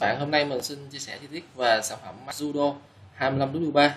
Bạn hôm nay mình xin chia sẻ chi tiết về sản phẩm Judo 25W3.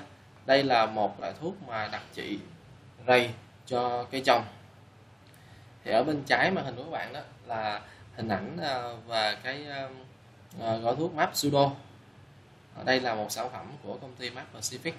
Đây là một loại thuốc mà đặc trị rầy cho cây trồng. Thì ở bên trái màn hình của các bạn đó là hình ảnh và cái à, à, gói thuốc Map Judo. Đây là một sản phẩm của công ty Map Pacific.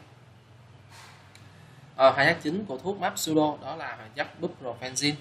À, hai tác chính của thuốc Map Judo đó là hoạt chất buprofenzin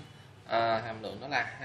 à, hàm lượng đó là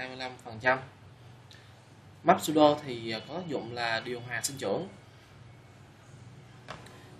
25%. Mapsudo thì à, có tác dụng là điều hòa sinh trưởng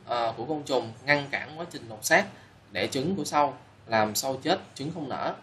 à, của côn trùng, ngăn cản quá trình lột xác, đẻ trứng của sâu, làm sâu chết, trứng không nở.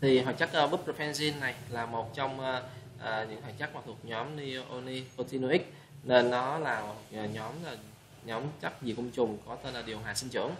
Thì hoạt chất uh, này là một trong uh, uh, những hoạt chất mà thuộc nhóm neonicotinoid nên nó là nhóm là nhóm chất diệt côn trùng có tên là điều hòa sinh trưởng.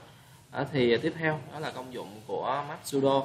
À, thì tiếp theo đó là công dụng của Mapsudo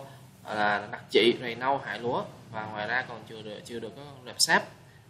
là đặc trị rầy nâu hại lúa. Và ngoài ra còn chưa được chưa được có rệp sáp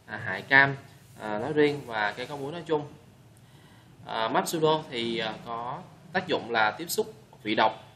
à, hại cam à, nói riêng và cây có muối nói chung. À, Mapsudo thì à, có tác dụng là tiếp xúc vị độc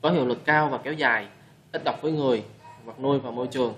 có hiệu lực cao và kéo dài ít độc với người vật nuôi và môi trường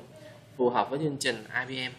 phù hợp với chương trình IBM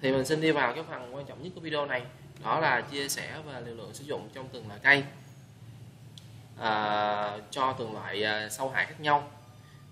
thì mình xin đi vào cái phần quan trọng nhất của video này đó là chia sẻ và liều lượng sử dụng trong từng loại cây. À, cho từng loại à, sâu hại khác nhau.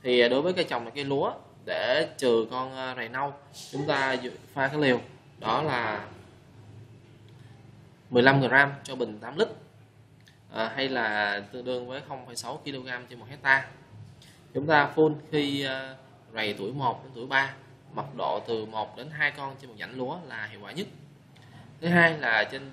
Thì à, đối với cây trồng là cây lúa để trừ con à, rầy nâu chúng ta pha cái liều đó là 15 g cho bình 8 lít à, hay là tương đương với 0,6 kg trên một hecta chúng ta phun khi rầy tuổi 1 đến tuổi 3 mật độ từ 1 đến 2 con trên một nhánh lúa là hiệu quả nhất. Thứ hai là trên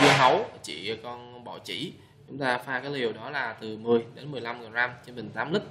dưa hấu chỉ con bọ chỉ chúng ta pha cái liều đó là từ 10 đến 15 g trên bình 8 lít.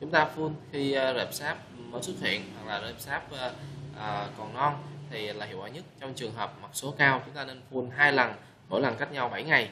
Chúng ta phun khi ờ, rệp sáp mới xuất hiện hoặc là rệp sáp ờ, ờ, còn non thì là hiệu quả nhất trong trường hợp mặt số cao. Chúng ta nên phun hai lần mỗi lần cách nhau 7 ngày.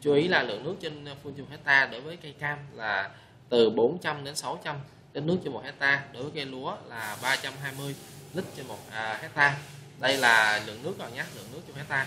Chú ý là lượng nước trên phun trên hecta đối với cây cam là từ 400 đến 600 lít nước trên một hecta đối với cây lúa là 320 lít trên một à, hecta đây là lượng nước rồi nhé lượng nước trên hecta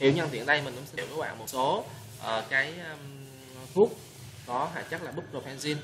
hiểu nhân tiện đây mình cũng sẽ các bạn một số uh, cái um, thuốc. Có hạt à, chất là buprofenzin.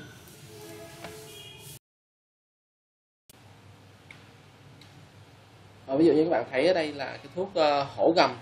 Ờ, ví dụ như các bạn thấy ở đây là cái thuốc uh, hổ gầm.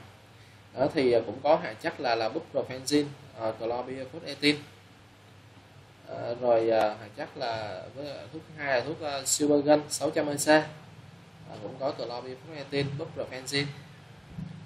Đó thì cũng có à, hạt chất là là buprofenzin, uh, chlorpyrifos uh, rồi uh, hạt chất là với thuốc hai là thuốc uh, supergen 600 EC uh, cũng có chlorpyrifos buprofenzin.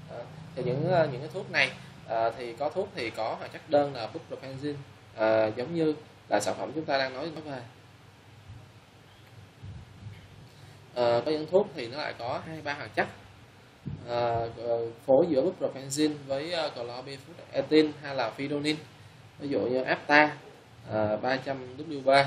Ờ, thì những ờ, những cái thuốc này uh, thì có thuốc thì có hoạt chất đơn là buprofenzin à, giống như là sản phẩm chúng ta đang nói về à, có những thuốc thì nó lại có hai ba hoạt chất. À, phối giữa buprofenzin với uh, chlorpyrifos hay là fidonin ví dụ như apta à, 300 W3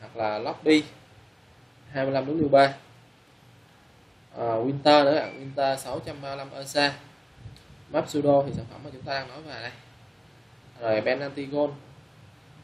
hoặc là lobby 25 W3 à, Winter nữa Winter 635 EC Mapsudo thì sản phẩm mà chúng ta đang nói về đây. Rồi Benantigon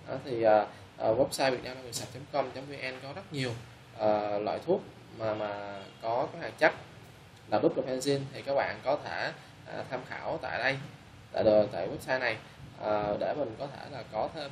đó, thì uh, website việt nam nông sạch com vn có rất nhiều uh, loại thuốc mà mà có cái hoạt chất là buprofensin thì các bạn có thể uh, tham khảo tại đây tại tại website này. Uh, để mình có thể là có thêm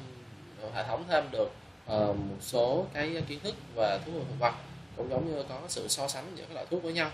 hệ thống thêm được uh, một số cái kiến thức về thuốc thực vật cũng giống như có sự so sánh giữa các loại thuốc với nhau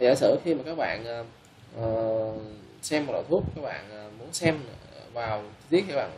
thì giả sử khi mà các bạn uh, xem một loại thuốc các bạn uh, muốn xem vào tiết các bạn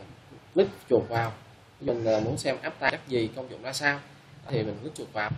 click chuột vào mình muốn xem áp tay cách gì công dụng ra sao thì mình click chuột vào.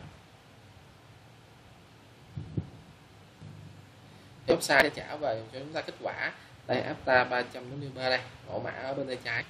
Website sẽ trả về cho chúng ta kết quả. Đây apta 343 đây mẫu mã ở bên tay trái.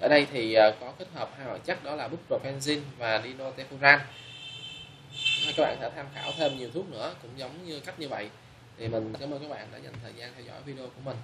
Ở đây thì có kết hợp hai hoạt chất đó là buprofensin và dinotefuran các bạn sẽ tham khảo thêm nhiều thuốc nữa cũng giống như cách như vậy. Thì mình cảm ơn các bạn đã dành thời gian theo dõi video của mình